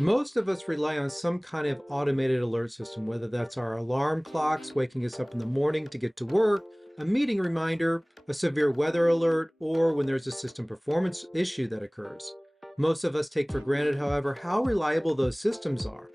Most of us rely on some kind of automated alert system, whether that's our alarm clocks waking us up in the morning to get to work, a meeting reminder, a severe weather alert, or when there's a system performance issue that occurs. Most of us take for granted, however, how reliable those systems are.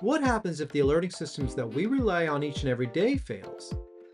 What happens if the alerting systems that we rely on each and every day fails?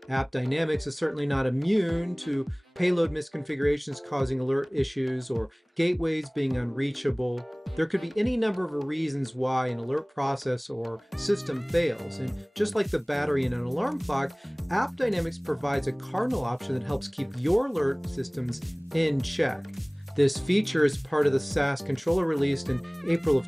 AppDynamics is certainly not immune to payload misconfigurations causing alert issues or gateways being unreachable. There could be any number of reasons why an alert process or system fails. And just like the battery in an alarm clock, AppDynamics provides a cardinal option that helps keep your alert systems in check. This feature is part of the SaaS controller released in April of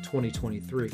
2023.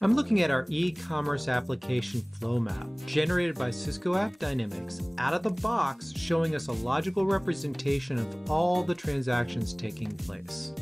I'm looking at our e-commerce application flow map generated by Cisco AppDynamics out of the box showing us a logical representation of all the transactions taking place.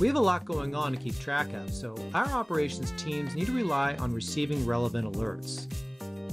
We have a lot going on to keep track of, so our operations teams need to rely on receiving relevant alerts.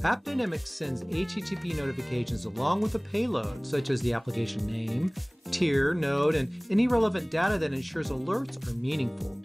AppDynamics sends HTTP notifications along with a payload, such as the application name, tier, node, and any relevant data that ensures alerts are meaningful.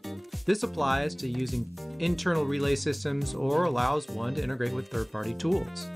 This applies to using internal relay systems or allows one to integrate with third-party tools.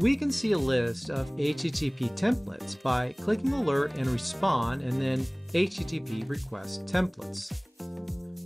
We can see a list of HTTP templates by clicking Alert and Respond and then HTTP Request Templates.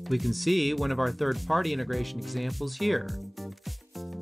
We can see one of our third-party integration examples here.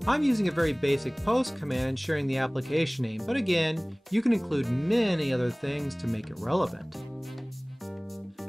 I'm using a very basic post command sharing the application name, but again, you can include many other things to make it relevant.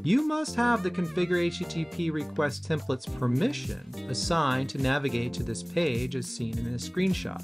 You must have the Configure HTTP Request Templates permission assigned to navigate to this page as seen in this screenshot.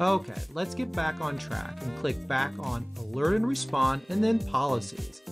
Okay, let's get back on track and click back on Alert and Respond and then Policies.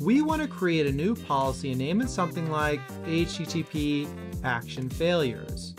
We want to create a new policy and name it something like HTTP Action Failures.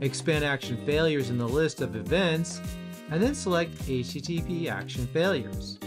Expand Action Failures in the list of events and then select HTTP Action Failures.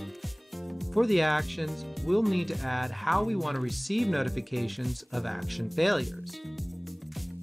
For the actions, we'll need to add how we want to receive notifications of action failures.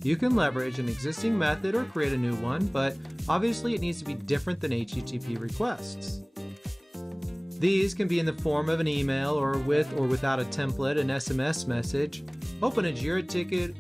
You can leverage an existing method or create a new one, but obviously it needs to be different than HTTP requests. These can be in the form of an email or with or without a template, an SMS message, open a JIRA ticket,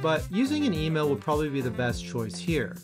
but using an email would probably be the best choice here.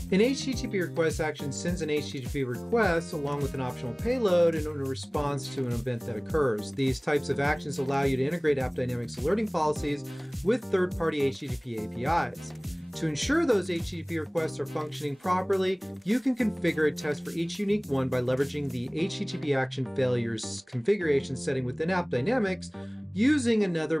An HTTP request action sends an HTTP request along with an optional payload in response to an event that occurs. These types of actions allow you to integrate AppDynamics alerting policies with third-party HTTP APIs. To ensure those HTTP requests are functioning properly, you can configure a test for each unique one by leveraging the HTTP action failures configuration setting within AppDynamics using another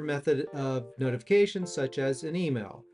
method of notification such as an email.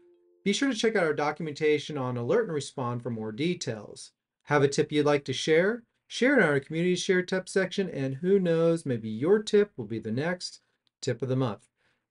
Be sure to check out our documentation on Alert and Respond for more details. Have a tip you'd like to share? Share it in our community share tip section, and who knows, maybe your tip will be the next tip of the month.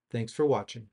Thanks for watching.